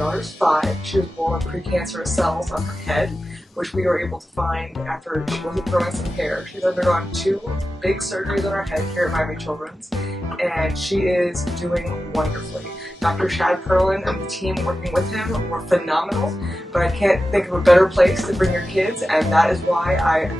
daughter's five. She was born with precancerous cells on her head, which we were able to find after she was growing some hair. She's undergone two big surgeries on her head here at Miami Children's, and she is doing wonderfully. Dr. Chad Perlyn and the team working with him were phenomenal, but I can't think of a better place to bring your kids, and that is why I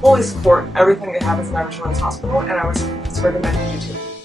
fully support everything that happens in Miami Children's Hospital, and I was recommend you to.